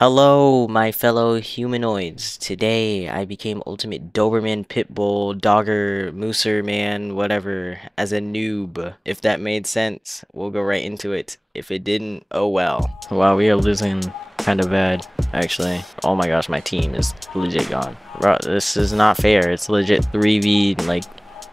Hello, my fellow humanoids. Today, I became Ultimate Doberman, Pitbull, Dogger, Mooser Man, whatever, as a noob. If that made sense, we'll go right into it. If it didn't, oh well. Wow, we are losing kind of bad, actually. Oh my gosh, my team is legit gone. Bro, this is not fair. It's legit 3v, like,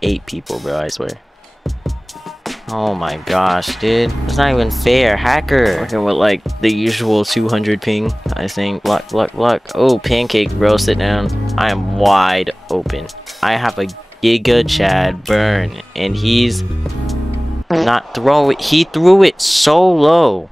8 people, bro, I swear. Oh my gosh, dude. It's not even fair. Hacker. Working with like the usual 200 ping, I think. Luck, luck, luck. Oh, pancake, bro. Sit down. I am wide open. I have a Giga Chad burn, and he's not throw it. He threw it so low.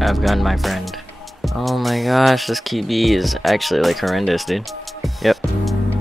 I've gun, my friend. Oh my gosh, this QB is actually like horrendous, dude. Yep.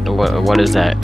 What, what is that?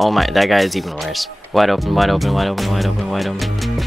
Oh my, that guy is even worse. Wide open, wide open, wide open, wide open, wide open.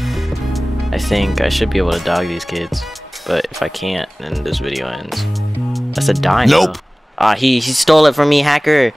I think I should be able to dog these kids. But if I can't, then this video ends. That's a dime. Nope. Ah, he, he stole it from me, hacker.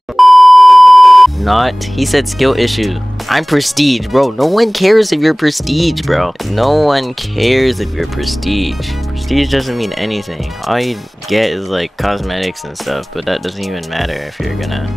Not. He said skill issue. I'm prestige, bro. No one cares if you're prestige, bro. No one cares if you're prestige. Prestige doesn't mean anything. All you get is like cosmetics and stuff, but that doesn't even matter if you're gonna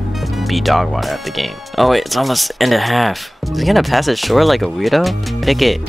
be dog water at the game. Oh wait, it's almost end of half. Is he gonna pass it short like a weirdo? Pick it.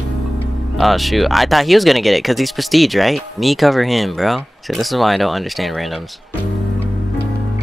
Oh shoot, I thought he was gonna get it because he's prestige, right? Me cover him, bro. So this is why I don't understand randoms.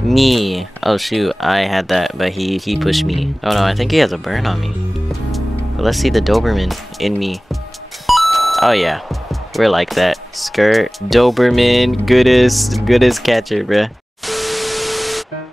Me. Oh shoot, I had that, but he he pushed me. Oh no, I think he has a burn on me. But let's see the Doberman in me. Oh yeah, we're like that. Skirt, Doberman, goodest, goodest catcher, bruh.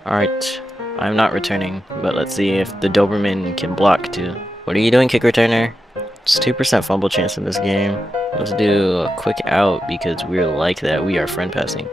Alright, I'm not returning, but let's see if the Doberman can block too. What are you doing, kick returner? It's 2% fumble chance in this game. Let's do a quick out because we're like that. We are friend passing.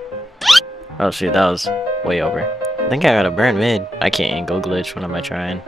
Oh shoot, that was way over. I think I got a burn mid. I can't angle glitch. What am I trying?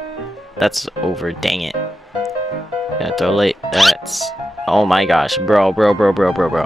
That's over. Dang it. Yeah, throw late. That's... Oh my gosh. Bro, bro, bro, bro, bro, bro.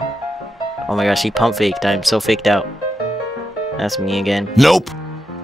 Oh my gosh, he pump faked. I'm so faked out. That's me again. Nope.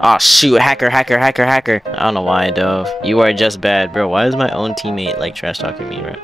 Oh shoot, hacker, hacker, hacker, hacker. I don't know why I dove. You are just bad, bro. Why is my own teammate like trash talking me, bro?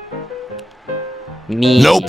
Me. Nope.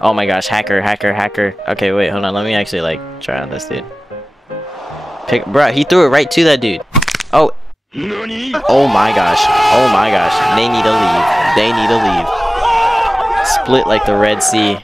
Oh my gosh, hacker, hacker, hacker. Okay, wait, hold on. Let me actually like try on this dude. Pick, bro. He threw it right to that dude. Oh. Oh my gosh. Oh my gosh. They need to leave. They need to leave. Split like the Red Sea.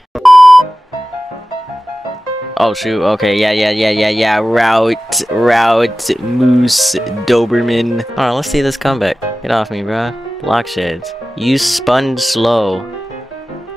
Oh shoot, okay, yeah, yeah, yeah, yeah, yeah, route, route, moose, Doberman. Alright, let's see this comeback. Get off me, bruh. Block sheds. You spun slow.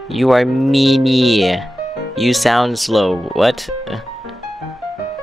You are meanie. You sound slow. What?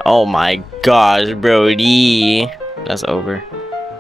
Oh my gosh, Brody. That's over.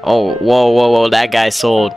Oh, whoa, whoa, whoa, that guy sold.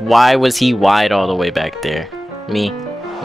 Why was he wide all the way back there? Me.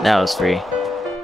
That was free.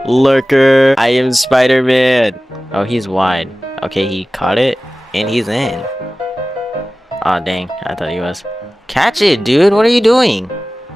Lurker. I am Spider-Man. Oh, he's wide. Okay, he caught it, and he's in. Aw, oh, dang. I thought he was. Catch it, dude. What are you doing?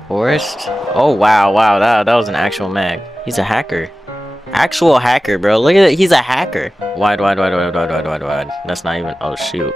Forest? Oh, wow, wow. That, that was an actual mag. He's a hacker. Actual hacker, bro. Look at it. He's a hacker. Wide, wide, wide, wide, wide, wide, wide, wide. That's not even... Oh, shoot.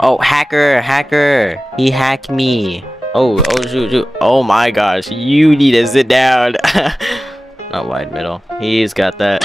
Oh, hacker, hacker. He hacked me. Oh, oh, shoot, shoot. Oh, my gosh. You need to sit down. not wide middle. He's got that.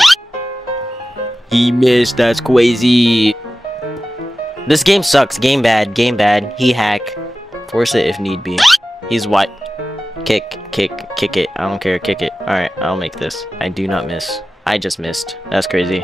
He missed. That's crazy. This game sucks. Game bad. Game bad. He hack. Force it if need be. He's what? Kick, kick, kick it. I don't care. Kick it. Alright, I'll make this. I do not miss. I just missed. That's crazy.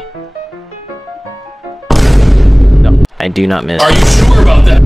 No, I do not miss. Are you sure about that?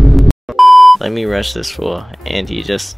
Let me rush this fool. And he just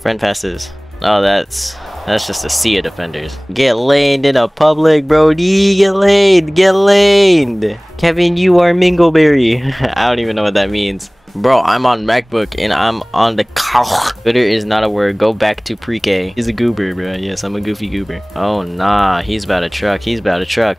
friend passes. Oh, that's that's just a sea of defenders. Get laned in a public, Brody. Get laned. Get laned. Kevin, you are Mingleberry. I don't even know what that means. Bro, I'm on MacBook and I'm on the car. Twitter is not a word. Go back to pre-K. He's a goober, bro. Yes, I'm a goofy goober. Oh, nah. He's about a truck. He's about a truck.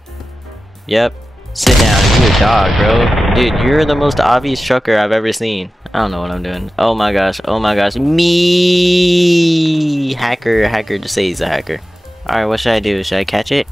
Yep. Sit down. You a dog, bro. Dude, you're the most obvious trucker I've ever seen. I don't know what I'm doing. Oh my gosh. Oh my gosh. Me. Hacker. Hacker. Just say he's a hacker. Alright, what should I do? Should I catch it?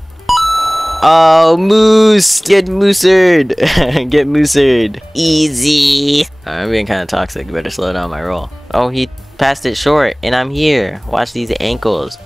Oh, moose! Get moosered! Get moosered. Easy. I'm being kind of toxic. Better slow down my roll. Oh, he passed it short, and I'm here. Watch these ankles.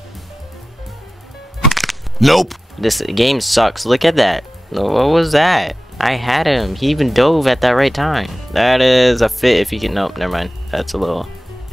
Nope. This game sucks. Look at that. What was that? I had him. He even dove at that right time. That is a fit if you can. Nope, never mind. That's a little,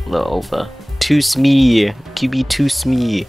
little over. Too smee. QB too smee.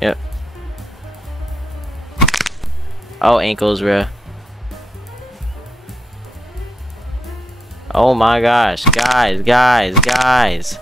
Yep. Oh, ankles, bro. Oh my gosh. Guys, guys, guys.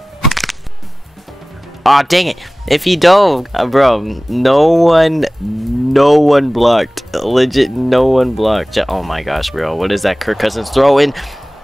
Aw, oh, dang it. If he dove, uh, bro, no one, no one blocked. Legit, no one blocked. Oh my gosh, bro. What is that Kirk Cousins throwing?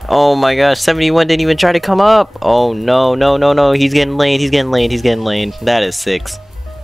Oh my gosh, 71 didn't even try to come up. Oh no, no, no, no. He's getting laid. He's getting laid. He's getting laid. That is six.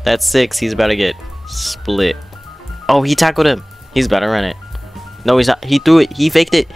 That's six. He's about to get split. Oh, he tackled him. He's about to run it. No, he's not. He threw it. He faked it.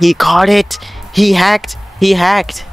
He caught it. He hacked. He hacked.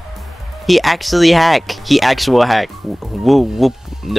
He actually hack. He actual hack. Woo whoop.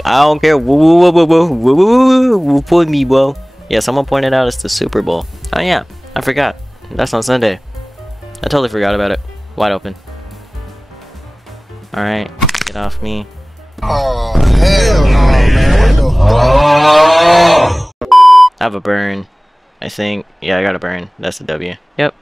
I don't care. Woo woo woo woo woo woo woo put me, bro. Yeah, someone pointed out it's the Super Bowl. Oh yeah, I forgot. That's on Sunday. I totally forgot about it. Wide open. Alright, get off me. Oh, hell no, man. Oh. I have a burn. I think. Yeah, I got a burn. That's a W. Yep.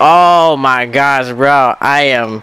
Oh my gosh, bro. I am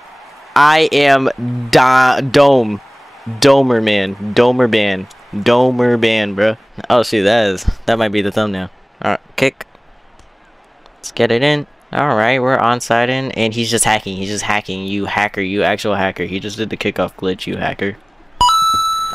I am da dome. Domer man. Domer band. Domer band, bro. Oh shoot, that is that might be the thumbnail. Alright, kick. Let's get it in. Alright, we're onside in and he's just hacking. He's just hacking. You hacker, you actual hacker. He just did the kickoff glitch, you hacker.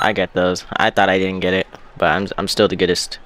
I get those. I thought I didn't get it, but I'm I'm still the goodest.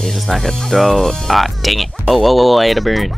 He's just not gonna throw. Ah, dang it. Oh, oh, oh, I had a burn.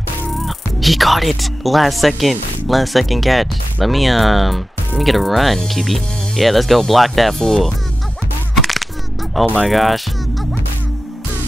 He caught it! Last second. Last second catch. Let me, um... Let me get a run, QB. Yeah, let's go block that fool. Oh my gosh.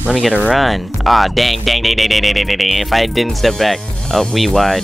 Let me get a run. Ah, dang, dang, dang, dang, dang, dang, dang, dang. If I didn't step back. Oh, we wide.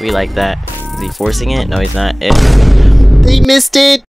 We like that. Is he forcing it? No, he's not. It they missed it!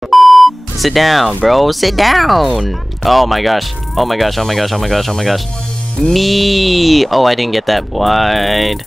Sit down, bro. Sit down! Oh my gosh. Oh my gosh, oh my gosh, oh my gosh, oh my gosh. Me! Oh, I didn't get that wide.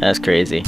That's crazy.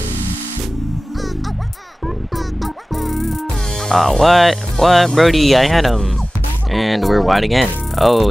Ah, what? What, Brody? I had him. And we're wide again. Oh,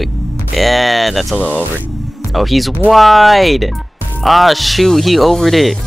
yeah, that's a little over. Oh, he's wide! Ah, shoot, he overed it.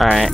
Alright.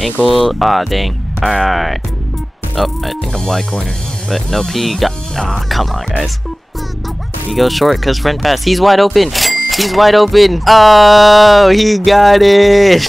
Ankle, ah, dang. Alright. Oh, I think I'm wide corner. But no P got, ah, come on, guys. He goes short because friend pass. He's wide open. He's wide open. Oh, he got it.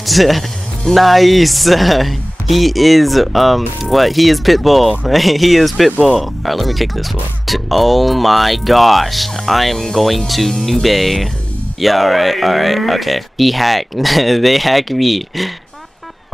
nice. he is, um, what? He is Pitbull. he is Pitbull. All right, let me kick this one. Oh my gosh. I'm going to Nube. Yeah, alright, alright, okay. He hacked. they hacked me.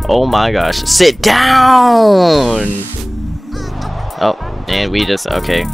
Oh my gosh. Sit down! Oh, and we just, okay.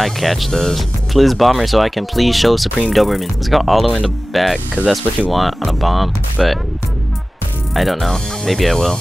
I catch those. Please bomber so I can please show Supreme Doberman. Let's go all the way in the back because that's what you want on a bomb, but I don't know. Maybe I will.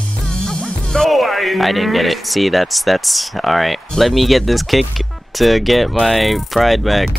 No, I, I didn't get it. See, that's, that's, alright. Let me get this kick to get my pride back.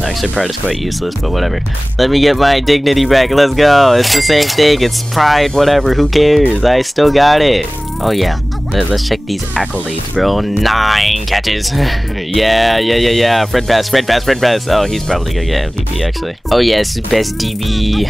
Actually, pride is quite useless, but whatever. Let me get my dignity back. Let's go. It's the same thing. It's pride, whatever. Who cares? I still got it. Oh, yeah. Let, us check these accolades, bro. Nine catches. yeah, yeah, yeah, yeah. Friend pass, friend pass, friend pass. Oh, he's probably gonna get MVP, actually. Oh, yes. Best DB.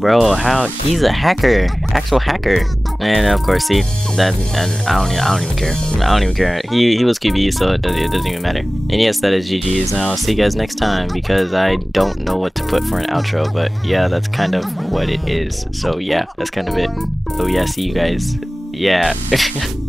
Bro, how? He's a hacker. Actual hacker. And, of course, see, that, and I don't, I don't even care. I don't even care. He, he was QB, so it, does, it doesn't even matter. And yes, that is GG's. Now, I'll see you guys next time because I don't know what to put for an outro, but yeah, that's kind of what it is. So yeah, that's kind of it. So yeah, see you guys. Yeah.